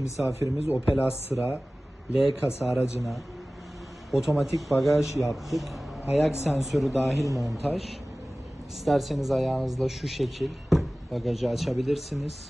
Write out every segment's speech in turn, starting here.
Misafirimiz Opel Astra L kasa aracına otomatik bagaj yaptık. Ayak sensörü dahil montaj. İsterseniz ayağınızla şu şekil bagajı açabilirsiniz.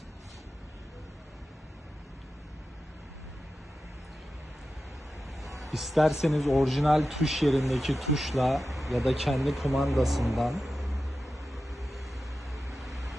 İsterseniz orijinal tuş yerindeki tuşla ya da kendi kumandasından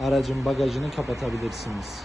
aracın bagajını kapatabilirsiniz.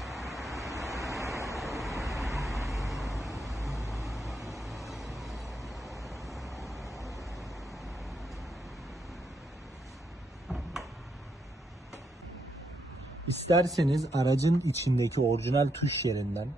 İsterseniz aracın içindeki orijinal tuş yerinden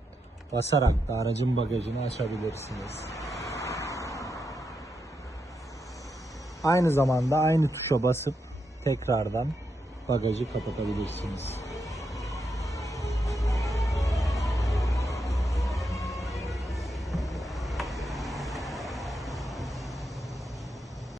basarak da aracın bagajını açabilirsiniz. Aynı zamanda aynı tuşa basıp tekrardan bagajı kapatabilirsiniz.